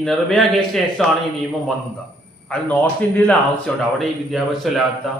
ഈ നിർഭയ കേസ് ശേഷമാണ് ഈ നിയമം വന്നത്. അത് നോർത്ത് ഇന്ത്യയിലെ ആവശ്യമുണ്ട്. അവിടെ ഈ വിദ്യാഭ്യാസമില്ലാത്ത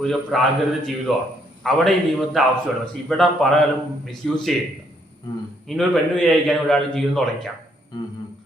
ഒരു പ്രാകൃത ജീവിതമാണ്. അവിടെ ഈ നിയമത്തിന്റെ ആവശ്യമുണ്ട്. പക്ഷെ ഇവിടെ പലരും മിസ്യൂസ് ചെയ്യുന്നു ഉം. ഒരു പെണ്ണ് വിചാരിക്കാൻ ഒരാൾ ജീവിതം തുളയ്ക്കാം ഉം.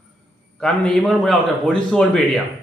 കാരണം നിയമങ്ങൾ മുഴുവൻ അവർക്ക് പോലീസ് പോലും പേടിയാണ്.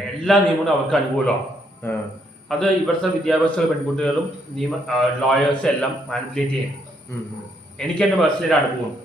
എല്ലാ നിയമങ്ങളും അവർക്ക് അനുകൂലമാണ്. അത് ഇവിടുത്തെ വിദ്യാഭ്യാസ പെൺകുട്ടികളും നിയമ ലോയേഴ്സും എല്ലാം മാനിപ്പുലേറ്റ് ചെയ്യുന്നു. ഉം, ഉം. എനിക്ക് എന്റെ പേഴ്സണൽ അനുഭവം.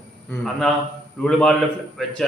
അന്ന് ലൂളുമാളിൽ വെച്ച്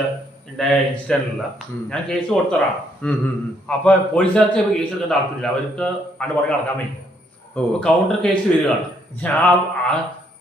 ഉണ്ടായ ഇൻസിഡന്റിൽ ഞാൻ കേസ് കൊടുത്തതാണ്. അപ്പൊ പോലീസുകാർക്ക് ഇപ്പൊ കേസ് എടുക്കാൻ താല്പര്യമില്ല. അവർക്ക് ആണ് പുറകെ നടക്കാൻ പറ്റില്ല അപ്പൊ കൗണ്ടർ കേസ് വരികയാണ്. ഞാൻ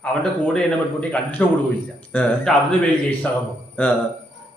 അവന്റെ കൂടെ എന്നെ പെൺകുട്ടി കണ്ടിട്ട് കൂടി പോയില്ല എന്റെ എന്നിട്ട് അവരുടെ പേര് കേസ് ആകുമ്പോൾ.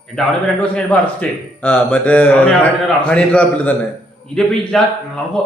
എന്റെ അവിടെ രണ്ടു ദിവസം കഴിയുമ്പോൾ അറസ്റ്റ് ചെയ്യും അവിടെ അവിടെ തന്നെ. ഇതിപ്പോ ഇല്ല നമുക്ക്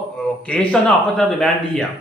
കേസ് തന്നെ അപ്പൊ തന്നെ റിമാൻഡ് ചെയ്യാം.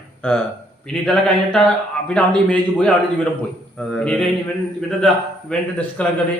പിന്നെ ഇതെല്ലാം കഴിഞ്ഞിട്ട് പിന്നെ അവന്റെ ഇമേജ് പോയി അവന്റെ ജീവിതം പോയി. അതെ പിന്നെ ഇവൻ ഇവന്റെ ഇവന്റെ ഡിസ്കളങ്കറി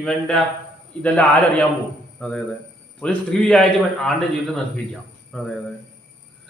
ഇവന്റെ ഇതെല്ലാം ആരറിയാൻ പോകും. അതെ അതെ. ഒരു സ്ത്രീ ഇവൻ ആളുടെ ജീവിതം നശിപ്പിക്കാം. അതെ അതെ.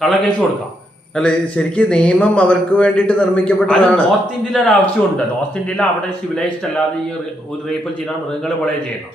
കള്ളക്കേസ് കൊടുക്കാം. അല്ലെ ശരിക്കും നിയമം അവർക്ക് വേണ്ടിയിട്ട് നിർമ്മിക്കപ്പെട്ടതാണ്. നോർത്ത് ഇന്ത്യയിൽ ഒരു ആവശ്യമുണ്ട്. നോർത്ത് ഇന്ത്യയിൽ അവിടെ സിവിലൈസ്ഡ് അല്ലാതെ ഈ ഒരു റേപ്പിൽ ചെയ്താൽ മൃഗങ്ങളെ പോലെ ചെയ്യണം.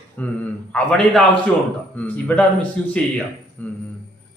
അവിടെ ഇത് ആവശ്യമുണ്ട്. ഇവിടെ അത് മിസ്യൂസ് ചെയ്യുക.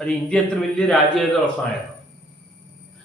അത് ഇന്ത്യ എത്ര വലിയ രാജ്യമായത് പ്രശ്നമായിരുന്നു.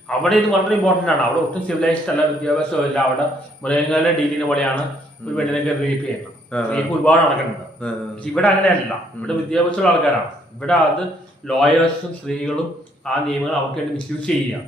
അവിടെ ഇത് വളരെ ഇമ്പോർട്ടന്റ് ആണ്. അവിടെ ഒട്ടും സിവിലൈസ്ഡ് അല്ല വിദ്യാഭ്യാസമില്ല. അവിടെ മൃഗങ്ങളുടെ ഡീലിനെ പോലെയാണ് ഒരു പെണ്ണിനൊക്കെ റേപ്പ് ചെയ്യുന്നത്. റേപ്പ് ഒരുപാട് നടക്കുന്നുണ്ട് പക്ഷെ ഇവിടെ അങ്ങനെയല്ല. ഇവിടെ വിദ്യാഭ്യാസമുള്ള ആൾക്കാരാണ്. ഇവിടെ അത് ലോയേഴ്സും സ്ത്രീകളും ആ നിയമങ്ങൾ അവർക്ക് വേണ്ടി മിസ്യൂസ് ചെയ്യുക.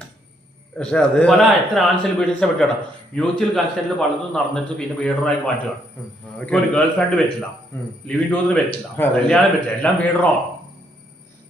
പക്ഷെ അത് പല എത്ര ആൺ സെലിബ്രിറ്റീസിനെ പറ്റിയാണ് മ്യൂച്വൽ കൺസെന്റിൽ പലതും നടന്നിട്ട് പിന്നെ പീഡറായി മാറ്റുക. ഉം, ഇപ്പൊ ഒരു ഗേൾ ഫ്രണ്ട് പറ്റില്ല. ലിവിംഗ് ലിവിങ് ടൂറിന് പറ്റില്ല. കല്യാണം പറ്റില്ല. എല്ലാം പീഡനമാണ്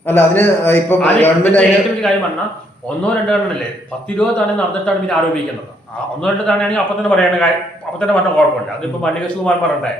അല്ല അതിന് ഇപ്പം ഗവൺമെന്റ് കാര്യം പറഞ്ഞാൽ ഒന്നോ രണ്ടോ എണ്ണമല്ലേ പത്തിരുപത് തവണ നടന്നിട്ടാണ് പിന്നെ ആരോപിക്കുന്നത്. ആ ഒന്നോ രണ്ടോ തവണയാണെങ്കിൽ അപ്പൊ തന്നെ പറയേണ്ട കാര്യം അപ്പൊ തന്നെ പറഞ്ഞ കുഴപ്പമില്ല. അതിപ്പോ മല്ലിക സുകുമാർ പറഞ്ഞേ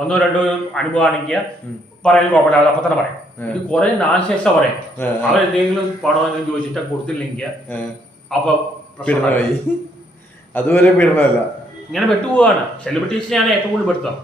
ഒന്നോ രണ്ടോ അനുഭവം ആണെങ്കിൽ പറയാൻ കുഴപ്പമില്ല അത് അപ്പൊ തന്നെ പറയാം. ഇത് കുറെ നാശേഷ പറയും. അവരെന്തെങ്കിലും പണം എന്തെങ്കിലും ചോദിച്ചിട്ട് കൊടുത്തില്ലെങ്കിൽ അപ്പൊ അതുപോലെ പീഡനമായി അതുവരെ പീഡനമല്ല ഇങ്ങനെ പെട്ടുപോവാണ്. സെലിബ്രിറ്റീസിനെയാണ് ഏറ്റവും കൂടുതൽ പെടുത്തുക.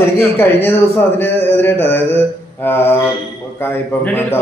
ശരിക്കും ഈ കഴിഞ്ഞ ദിവസം അതിന് എതിരായിട്ട് അതായത്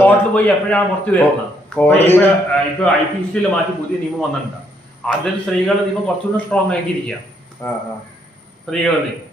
കോർട്ടിൽ പോയി എപ്പോഴാണ് പുറത്തു വരുന്നത്? ഇപ്പൊ ഐ പി സിയിൽ മാറ്റി പുതിയ നിയമം വന്നിട്ടുണ്ട്. അതിൽ സ്ത്രീകളുടെ നിയമം കുറച്ചുകൂടെ സ്ട്രോങ് ആക്കിയിരിക്കുക സ്ത്രീകളുടെ നിയമം.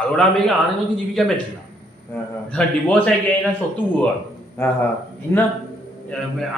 അതോടാകുമ്പോഴേക്കും ആണുങ്ങൾക്ക് ജീവിക്കാൻ പറ്റില്ല. ഡിവോഴ്സ് ആക്കി കഴിഞ്ഞാൽ സ്വത്ത് പോവുകയാണ് ഇന്ന്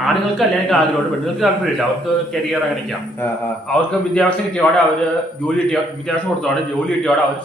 ആണുങ്ങൾക്ക് അല്ലെങ്കിൽ ആഗ്രഹമുണ്ട് പെണ്ണുങ്ങൾക്ക് താല്പര്യമില്ല. അവർക്ക് കരിയർ അങ്ങനെയൊക്കെയാ ആ. അവർക്ക് വിദ്യാഭ്യാസം കിട്ടിയോടെ അവർ ജോലി കിട്ടിയ വിദ്യാഭ്യാസം കൊടുത്തോടെ ജോലി കിട്ടിയോടെ അവർ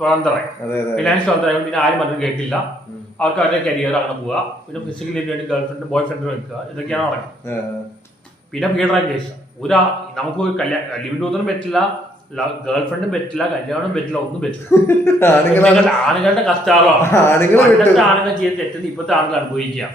സ്വതന്ത്രമായി ഫിനാൻസ് സ്വതന്ത്രമായി പിന്നെ ആരും പറഞ്ഞു കേട്ടില്ല. അവരുടെ കരിയർ അങ്ങനെ പോവുക. പിന്നെ ഫിസിക്കലി വേണ്ടി ഗേൾ ഫ്രണ്ട് ബോയ് ഫ്രണ്ട് വെക്കുക. ഇതൊക്കെയാണ് നടക്കുന്നത്. പിന്നെ പീഡന കേസ് ഒരാ നമുക്ക് കല്യാണം ലിവിൻ ടൂത്തിനും പറ്റില്ല ഗേൾ ഫ്രണ്ടും പറ്റില്ല കല്യാണം പറ്റില്ല ഒന്നും പറ്റില്ല. ആണുങ്ങളുടെ കഷ്ടകാലമാണ്. പണ്ടത്തെ ആണുങ്ങൾ ചെയ്ത് തെറ്റുന്ന ഇപ്പത്തെ ആണുങ്ങൾ അനുഭവിക്കുക.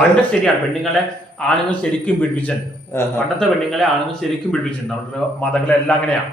പണ്ട് ശരിയാണ് പെണ്ണുങ്ങളെ ആണുങ്ങൾ ശരിക്കും പിടിപ്പിച്ചിട്ടുണ്ട്. പണ്ടത്തെ പെണ്ണുങ്ങളെ ആണുങ്ങൾ ശരിക്കും പിടിപ്പിച്ചിട്ടുണ്ട് അവരുടെ മതങ്ങളെല്ലാം അങ്ങനെയാണ്.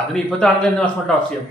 അതിന് ഇപ്പത്തെ ആണുങ്ങൾ എന്ന് അവസ്ഥയാണ്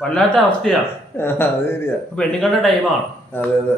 വല്ലാത്ത അവസ്ഥയാണ് ആ, അത് ശരിയാ. പെണ്ണുങ്ങളുടെ ടൈമാണ് അതെ അതെ.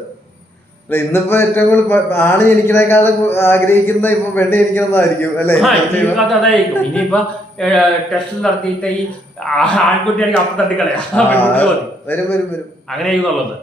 അല്ല, ഇന്നിപ്പോ ഏറ്റവും കൂടുതൽ ആണ് ജനിക്കണേക്കാളും ആഗ്രഹിക്കുന്ന ഇപ്പൊ പെണ്ണ് ജനിക്കണമെന്നായിരിക്കും അല്ലെ? ഇനിയിപ്പോ അതായിരിക്കും ഇനിയിപ്പോ ടെസ്റ്റ് നടത്തിയിട്ട് ഈ ആൺകുട്ടിയാണെങ്കിൽ അപ്പം തട്ടിക്കളയാ. പെൺകുട്ടി മതി. വരും വരും വരും. അങ്ങനെയായിരുന്നുള്ളത്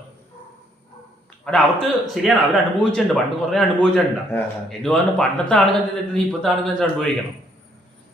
അത് അവർക്ക് ശരിയാണ്. അവർ അനുഭവിച്ചിട്ടുണ്ട്. പണ്ട് കുറെ അനുഭവിച്ചിട്ടുണ്ട്. ആ, ആ. എന്ന് പറഞ്ഞാൽ പണ്ടത്തെ ആണുങ്ങൾ ചെയ്തിട്ട് ഇപ്പോഴത്തെ ആണുങ്ങൾ എന്ത് അനുഭവിക്കണം?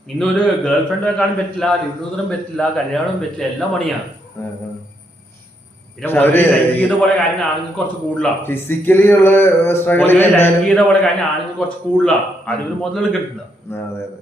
ഇന്നൊരു ഗേൾ ഫ്രണ്ട് വെക്കാനും പറ്റില്ല ലിവിനൂതനം പറ്റില്ല കല്യാണം പറ്റില്ല എല്ലാം പണിയാണ്. ലൈംഗികത പോലെ കാര്യം കുറച്ച് കൂടുതലാണ് ഫിസിക്കലി ഉള്ള ലൈംഗികത പോലെ കാര്യം കുറച്ച് കൂടുതലാണ് അതിന് മുതൽ കിട്ടുന്നത് അതെ അതെ.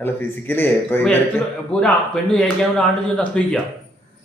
അല്ല ഫിസിക്കലി ഇപ്പൊ ഒരു പെണ്ണ് ഒരു ആണ്ട് ചെയ്ത്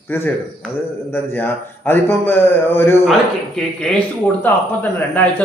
തീർച്ചയായിട്ടും. അത് എന്താണ് ചെയ്യാ? അതിപ്പം ഒരു കേസ് കൊടുത്ത അപ്പൊ തന്നെ രണ്ടാഴ്ച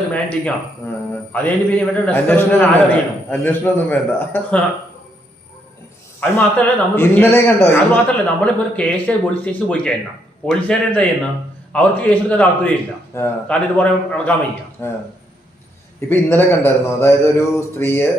അത് കഴിഞ്ഞ് പിന്നെ ഇവരുടെ അന്വേഷണം ഒന്നും വേണ്ട. അത് മാത്രല്ല നമ്മൾ ഇന്നലെ കണ്ടോ? അത് മാത്രല്ല നമ്മളിപ്പോ ഒരു കേസ് പോലീസ് സ്റ്റേഷൻ പോയി കഴിഞ്ഞാൽ പോലീസുകാർ എന്താ ചെയ്യുന്ന? അവർക്ക് കേസ് എടുക്കാൻ താല്പര്യമില്ല കാരണം ഇതുപോലെ നടക്കാൻ വയ്യ. ഇപ്പൊ ഇന്നലെ കണ്ടായിരുന്നു അതായത് ഒരു സ്ത്രീയെ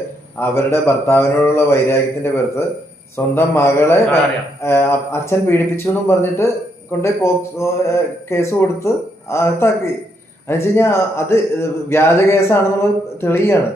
അവരുടെ ഭർത്താവിനോടുള്ള വൈരാഗ്യത്തിന്റെ പേർത്ത് സ്വന്തം മകളെ അച്ഛൻ പീഡിപ്പിച്ചു എന്നും പറഞ്ഞിട്ട് കൊണ്ട് പോക്സോ കേസ് കൊടുത്ത് അകത്താക്കി. എന്നുവെച്ച് കഴിഞ്ഞാൽ അത് വ്യാജ കേസാണെന്നുള്ളത് തെളിയാണ്.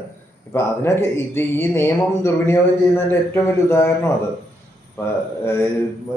ഇപ്പൊ അതിനൊക്കെ ഇത് ഈ നിയമം ദുർവിനിയോഗം ചെയ്യുന്നതിന്റെ ഏറ്റവും വലിയ ഉദാഹരണം അത്.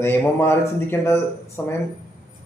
നിയമം മാറി ചിന്തിക്കേണ്ട സമയം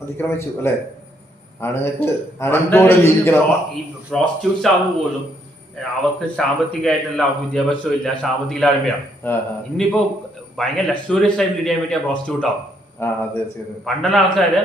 അതിക്രമിച്ചു അല്ലെ? ആണുങ്ങൾക്ക് പ്രോസ്റ്റിറ്റ്യൂട്ട്സ് ആവുന്ന പോലും അവർക്ക് സാമ്പത്തികമായിട്ടുള്ള വിദ്യാഭ്യാസവും ഇല്ല സാമ്പത്തിക ആ, ഇന്നിപ്പോ ഭയങ്കര ലക്ഷൂറിയസ് ആയി ലീഡ് ചെയ്യാൻ പറ്റിയ പ്രോസ്റ്റിറ്റ്യൂട്ട് ആവും. പണ്ടുള്ള ആൾക്കാര്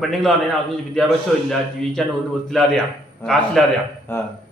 പെണ്ണുങ്ങൾ പറഞ്ഞാൽ അവർക്ക് വിദ്യാഭ്യാസവും ഇല്ല ജീവിക്കാൻ ഒന്നും വൃത്തിയില്ലാതെയാണ് കാശില്ലാതെയാണ്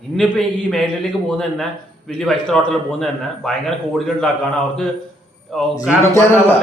ഇന്നിപ്പോ ഈ മേഖലയിലേക്ക് പോകുന്ന തന്നെ വലിയ ഫൈവ് സ്റ്റാർ ഹോട്ടലിൽ പോകുന്നത് തന്നെ. ഭയങ്കര കോടികൾ ഉണ്ടാക്കാണ് അവർക്ക്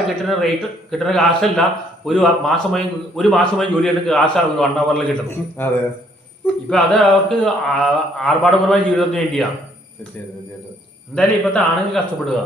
കിട്ടുന്ന റേറ്റ് കിട്ടുന്ന കാശല്ല. ഒരു മാസമായി ഒരു മാസമായി ജോലി ചെയ്യുന്ന കാശാണ് ഒരു വൺ അവറിൽ കിട്ടുന്നത്. അതെ. ഇപ്പൊ അത് അവർക്ക് ആർഭാടപരമായ ജീവിതത്തിന് വേണ്ടിയാണ് എന്തായാലും ഇപ്പത്തെ ആണുങ്ങൾ കഷ്ടപ്പെടുക.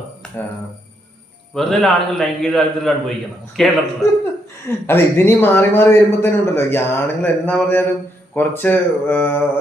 വെറുതെ ആണുങ്ങൾ ലൈംഗിക ദാരിദ്ര്യം അനുഭവിക്കുന്നത് കേരളത്തിൽ അല്ല ഇതിനി മാറി മാറി വരുമ്പോ തന്നെ ഉണ്ടല്ലോ. ഈ ആണുങ്ങൾ എന്നാ പറഞ്ഞാലും കുറച്ച്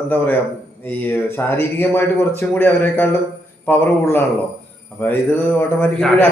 എന്താ പറയാ ഈ ശാരീരികമായിട്ട് കുറച്ചും കൂടി അവരെക്കാളും പവർ കൂടുതലാണല്ലോ. അപ്പൊ ഇത് ഓട്ടോമാറ്റിക്കലി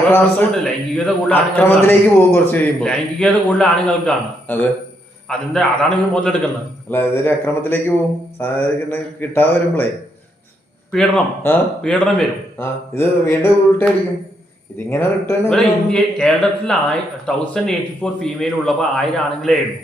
അക്രമത്തിലേക്ക് പോകും കുറച്ച് കഴിയുമ്പോൾ. ലൈംഗികത കൂടുതൽ ആണുങ്ങൾക്കാണ് അതെ. അതിന്റെ അതാണ് ഇവർ മുതലെടുക്കുന്നത് അല്ല ഇതൊരു അക്രമത്തിലേക്ക് പോകും. കിട്ടാതെ വരുമ്പോളേ. പീഡനം. പീഡനം വരും. ഇത് വീണ്ടും ഉൾട്ടടിക്കും ഇതിങ്ങനെ റിട്ടേൺ ഇന്ത്യ കേരളത്തിൽ തൗസൻഡ് എയ്റ്റി ഫോർ ഫീമെയിൽ ഉള്ളപ്പോ ആയിരം ആണെങ്കിലേ ഉള്ളൂ.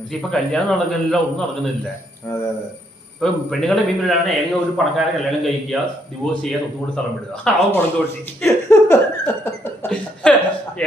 പക്ഷെ ഇപ്പൊ കല്യാണം നടക്കുന്നില്ല ഒന്നും നടക്കുന്നില്ല. അതെ അതെ. ഇപ്പൊ പെണ്ണുങ്ങളുടെ മീനിലാണ് എങ്ങനെ ഒരു പണക്കാരെ കല്യാണം കഴിക്കുക ഡിവോഴ്സ് ചെയ്യാൻ ഒന്നുകൂടി സ്ഥലം വിടുക. അവൻ പണം തോട്ടി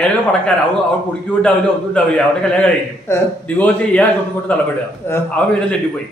ഏക പണക്കാർ അവൻ അവൻ കുടിക്കൂട്ടാവില്ല ഒന്നും ഉണ്ടാവില്ല. അവന്റെ കല്യാണം കഴിക്കും. ഡിവോഴ്സ് ചെയ്യാൻ ഒത്തുകൂട്ട് സ്ഥലം വിടുക. അവൻ വീട് തെറ്റിപ്പോയി.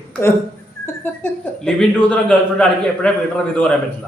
ലിവിൻ ടൂതറ ഗേൾഫ്രണ്ട് ആണെങ്കിൽ എപ്പോഴാ പീഡനം ഇത് പറയാൻ പറ്റില്ല.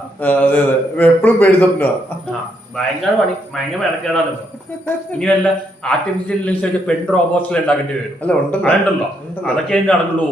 എപ്പോഴും ഭയങ്കര പണി. ഭയങ്കര മെനക്കേടാണ് ഇനി വല്ല ആർട്ടിഫിഷ്യൽ ഇന്റലിജൻസ് വെച്ച് പെൺ റോബോട്ട്സിൽ ഉണ്ടാക്കേണ്ടി വരും. ഉണ്ടല്ലോ. അതൊക്കെ നടന്നുള്ളൂ. നടക്കുള്ളൂ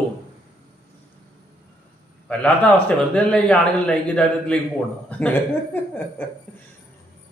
വല്ലാത്ത അവസ്ഥ വെറുതെ അല്ല ഈ ആളുകൾ ലൈംഗിക ദാരിദ്ര്യത്തിലേക്ക് പോകുന്നത്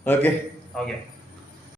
ഓക്കെ ഓക്കെ